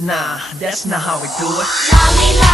Nah, that's not how we do it.